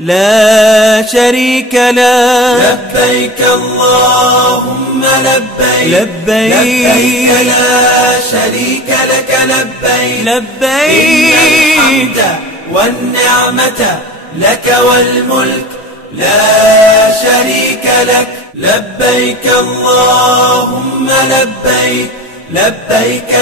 لا شريك لك لبيك اللهم لبيك. لبيك. لبيك لا شريك لك. لبيك. لبيك. إن الحمد والنعمة لك والملك لا شريك لك. لبيك اللهم لبيك. لبيك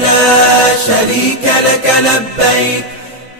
لا شريك لك. لبيك.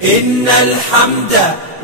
إن الحمد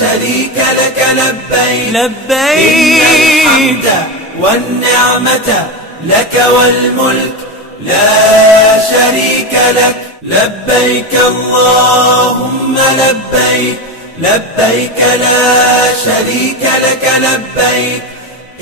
شريك لك لبيك. لبيك. إن الحمد والنعمة لك والملك لا شريك لك. لبيك اللهم لبيك. لبيك لا شريك لك لبيك.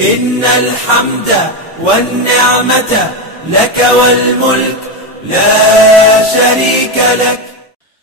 إن الحمد والنعمة لك والملك لا شريك لك.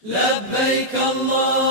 لبيك اللهم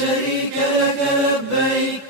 شريك لك لبيك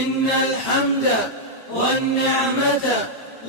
إن الحمد والنعمة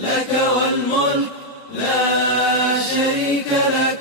لك والملك لا شريك لك.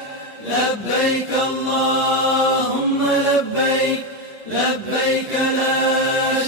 لبيك اللهم لبيك لبيك لا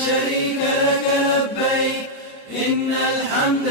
شريك لك لبيك إن الحمد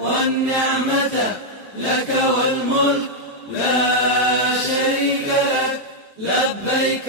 والنعمة لك والملك لا شريك لك. لبيك لبيك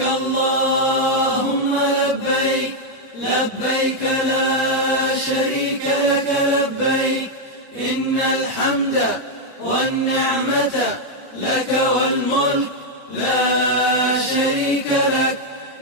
لبيك لا شريك لك لبيك. إن الحمد والنعمة لك والملك. لا شريك لك.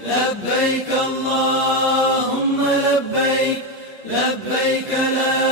لبيك اللهم لبيك. لبيك لا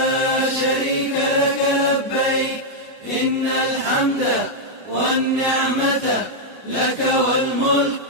شريك لك لبيك. إن الحمد والنعمة لك والملك.